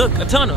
look, a tunnel.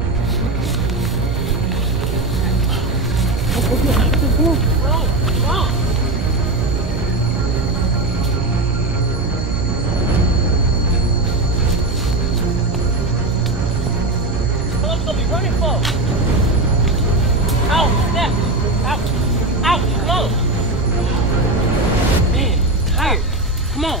Come on.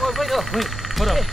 Wait, wait up. Wait, hold on.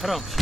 Hold on.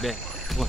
There. What?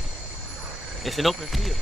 It's an open field.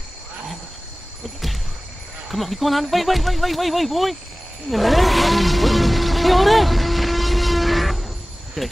Come on, we going on. Wait, wait, wait, wait, wait, wait, boy. Wait a minute. Hey, all that. Okay.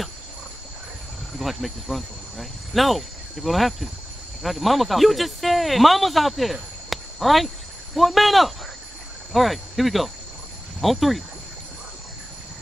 We're gonna have to make this run for it, right? No, You're gonna have to. Right, Mama's out you there. You just said. Mama's out there. All right? Boy, man up. All right, here we go. On three.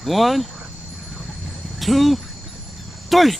One, two, three.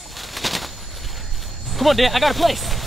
Come on, Dad. I got a place.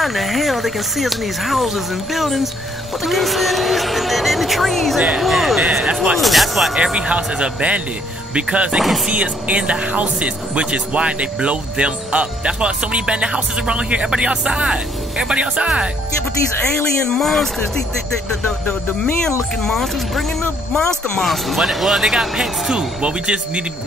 How in the hell they can see us in these houses and buildings, but they can't see us in, these, in, in the trees and Yeah, the yeah, woods? yeah. That's why. Woods. That's why every house is abandoned because they can see us in the houses, which is why they blow them up. That's why so many abandoned houses around here. Everybody outside. Everybody outside. Yeah, but these alien monsters, the, the, the, the, the, the men-looking monsters, bringing the monster monsters. Well, they- well, they got pets too. Well, we just need to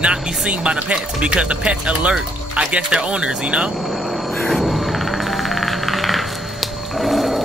not be seen by the pets because the pets alert. I guess their owners, you know.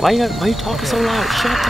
Why you Why you talking so loud? Shut up.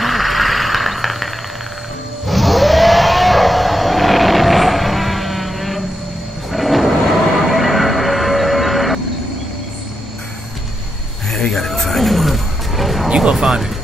Hey, we gotta go find your mama. You go find her.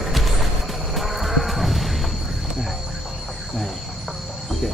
Okay.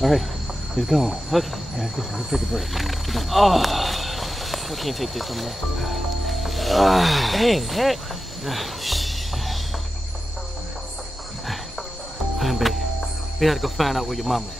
All right. He's gone. Okay. Yeah, just, let's take a break. man. Sit down. Oh, I can't take this no more. Ah. Dang, heck. On, baby. We gotta go find out where your mama is.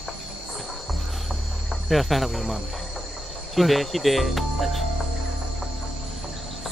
We gotta find out where your mama is. She dead. She dead.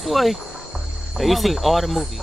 Boy, Hey, you seen all the movies.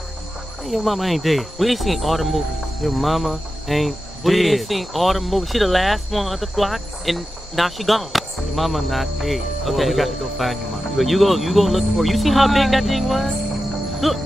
your mama ain't dead. We seen all the movies. Your mama ain't We done dead. seen all the movies. She the last one of the flock, and now she gone. Your mama not dead. Boy, Okay, we got to go find your mama. But you go, you go look for. her. You seen how big that thing was? Look,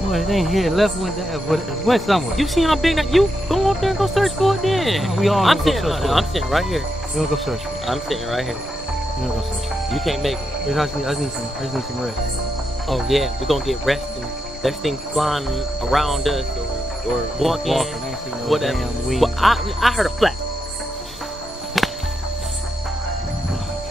Boy, it ain't here. Left went there, but it went somewhere. you seen how big that? You go up there and go search for it then. No, we all I'm sitting. it. I'm sitting right here. You gonna go search for it. I'm sitting right here. Gonna go search for You can't make it. it. I just need, I just need some, I just need some rest. Oh yeah, we're gonna get resting. That thing flying around us or, or walking, Walking, I ain't seen no whatever. Well, I, I heard a flap.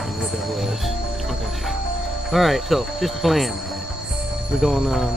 And what that was. Okay. All right, so just the plan. We're going, um,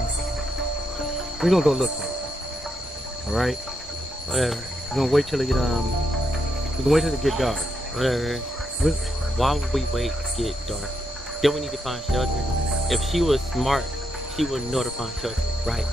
we're gonna go look for it. All right. Whatever. We're gonna wait till it get, um, we're gonna wait till it get dark. Whatever. We- Why would we wait to get dark? Then we need to find shelter. If she was smart, she would know to find shelter, right?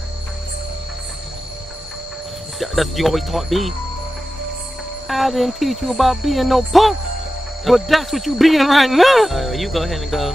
Th- That's what you always taught me. I didn't teach you about being no punk, but that's what you being right now. Uh, you go ahead and go.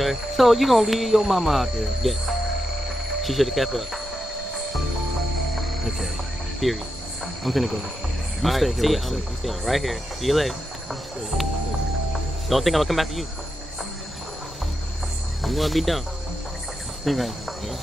Okay. So you gonna leave your mama out there? Yes. She should have kept up. Okay. Period. I'm finna go look. You All stay right. here. See, I'm. I'm staying right here. See you later. You stay here. Don't think I'm gonna come after you. You wanna be dumb? Stay right here.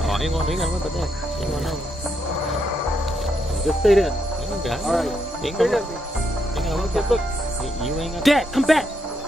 Oh, I ain't gonna, ain't gonna worry about that. You ain't gonna know. Just stay there. You ain't got it. All right. Ain't gonna look. Ain't gonna look. Okay, look. You, You ain't gonna. Dad, come back.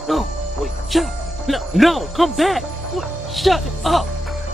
No, wait, shut up. No, no, come back. Wait, shut up.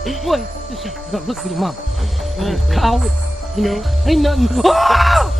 Wait, no, look at your mama. Man, coward. You know, ain't nothing. Ah!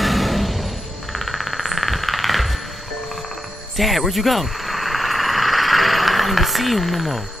Dad, where'd you go? I don't even see him no more.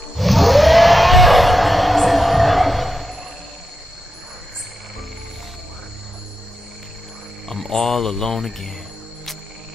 All alone again.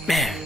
Man.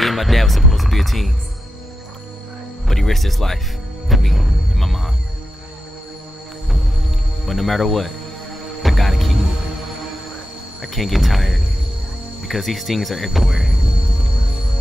Me and my dad were supposed to be a team. But he risked his life for me and my mom. But no matter what, I gotta keep moving. I can't get tired because these things are everywhere.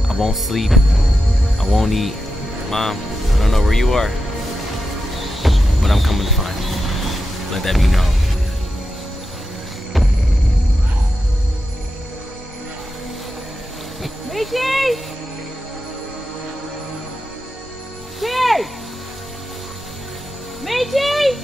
I won't sleep. I won't eat. Mom, I don't know where you are, but I'm coming to find you. Let that be known. Mickey!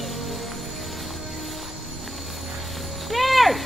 Here!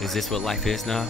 Is this what life is now?